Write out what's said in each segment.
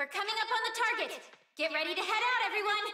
We're coming up on the target! Get ready to head out, everyone!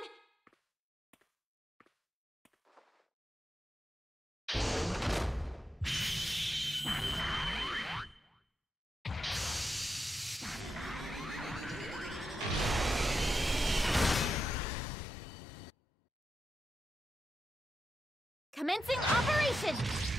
Commencing operation!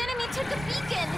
The enemy took the beacon!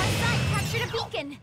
Outside captured a beacon!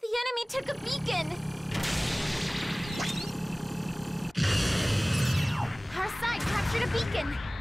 The enemy took a beacon! Our side captured a beacon!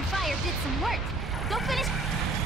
Supporting fire did some work! Go finish...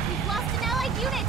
We've lost an allied unit!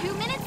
Two minutes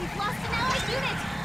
We've lost an allied unit.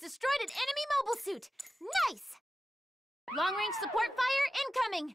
Destroyed an enemy mobile suit! Nice! Long-range support fire incoming!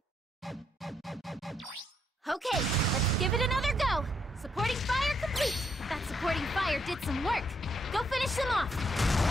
Okay, let's give it another go! Supporting fire complete! That supporting fire did some work! Go finish them off!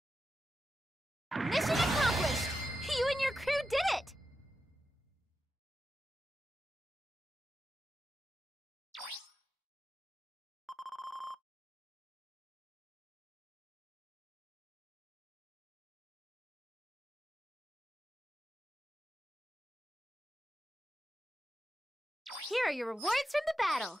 Here are your rewards from the battle.